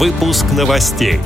Выпуск новостей.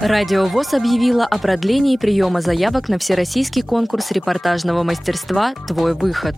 Радио ВОЗ объявила о продлении приема заявок на всероссийский конкурс репортажного мастерства «Твой выход».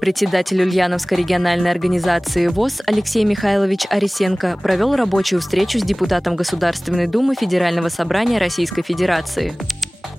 Председатель Ульяновской региональной организации ВОЗ Алексей Михайлович Арисенко провел рабочую встречу с депутатом Государственной Думы Федерального собрания Российской Федерации.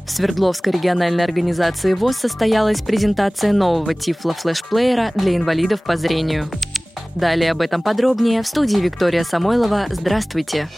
В Свердловской региональной организации ВОЗ состоялась презентация нового Тифла флешплеера для инвалидов по зрению. Далее об этом подробнее в студии Виктория Самойлова. Здравствуйте!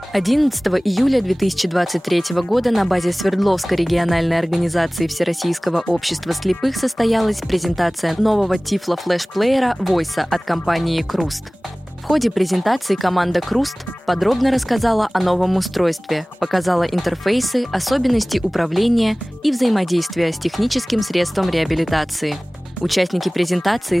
11 июля 2023 года на базе Свердловской региональной организации Всероссийского общества слепых состоялась презентация нового Тифла флешплеера Войса от компании «Круст». В ходе презентации команда «Круст» подробно рассказала о новом устройстве, показала интерфейсы, особенности управления и взаимодействия с техническим средством реабилитации – Участники презентации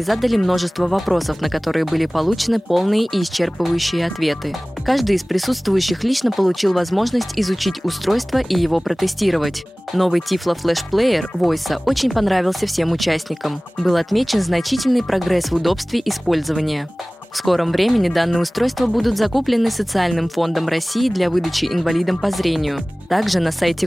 задали множество вопросов, на которые были получены полные и исчерпывающие ответы. Каждый из присутствующих лично получил возможность изучить устройство и его протестировать. Новый Tiflo Flash Player Voice очень понравился всем участникам. Был отмечен значительный прогресс в удобстве использования. В скором времени данные устройства будут закуплены Социальным фондом России для выдачи инвалидам по зрению. Также на сайте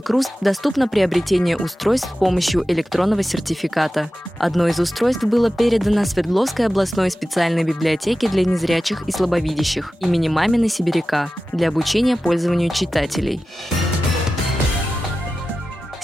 КРУС доступно приобретение устройств с помощью электронного сертификата. Одно из устройств было передано Свердловской областной специальной библиотеке для незрячих и слабовидящих имени Мамина Сибиряка для обучения пользованию читателей.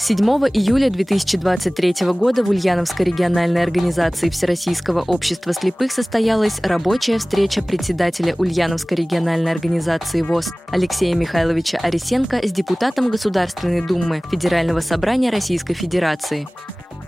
7 июля 2023 года в Ульяновской региональной организации Всероссийского общества слепых состоялась рабочая встреча председателя Ульяновской региональной организации ВОЗ Алексея Михайловича Арисенко с депутатом Государственной Думы Федерального собрания Российской Федерации.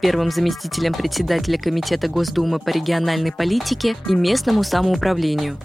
Первым заместителем председателя Комитета Госдумы по региональной политике и местному самоуправлению,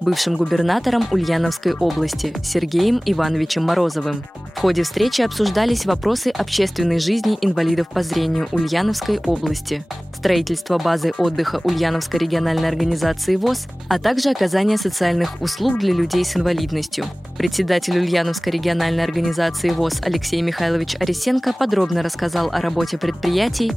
бывшим губернатором Ульяновской области Сергеем Ивановичем Морозовым – ходе встречи обсуждались вопросы общественной жизни инвалидов по зрению Ульяновской области, строительство базы отдыха Ульяновской региональной организации ВОЗ, а также оказание социальных услуг для людей с инвалидностью. Председатель Ульяновской региональной организации ВОЗ Алексей Михайлович Арисенко подробно рассказал о работе предприятий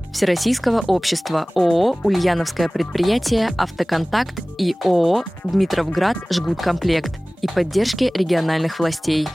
Всероссийского общества ООО «Ульяновское предприятие «Автоконтакт» и ООО «Дмитровград Жгут Комплект» и поддержке региональных властей.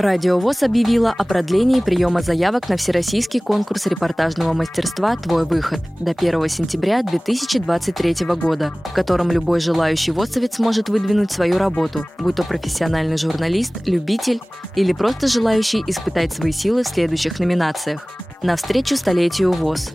Радио ВОЗ объявила о продлении приема заявок на всероссийский конкурс репортажного мастерства «Твой выход» до 1 сентября 2023 года, в котором любой желающий ВОЗовец может выдвинуть свою работу, будь то профессиональный журналист, любитель или просто желающий испытать свои силы в следующих номинациях. Навстречу столетию ВОЗ.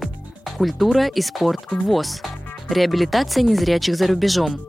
Культура и спорт в ВОЗ. Реабилитация незрячих за рубежом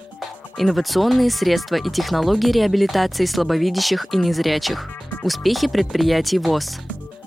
инновационные средства и технологии реабилитации слабовидящих и незрячих, успехи предприятий ВОЗ,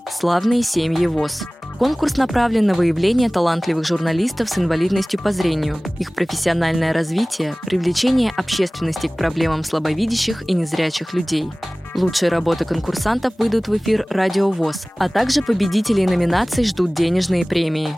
славные семьи ВОЗ. Конкурс направлен на выявление талантливых журналистов с инвалидностью по зрению, их профессиональное развитие, привлечение общественности к проблемам слабовидящих и незрячих людей. Лучшие работы конкурсантов выйдут в эфир «Радио ВОЗ», а также победителей номинаций ждут денежные премии.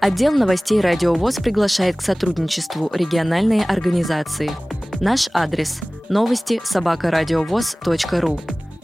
Отдел новостей «Радио ВОЗ» приглашает к сотрудничеству региональные организации. Наш адрес – новости собакарадиовоз.ру.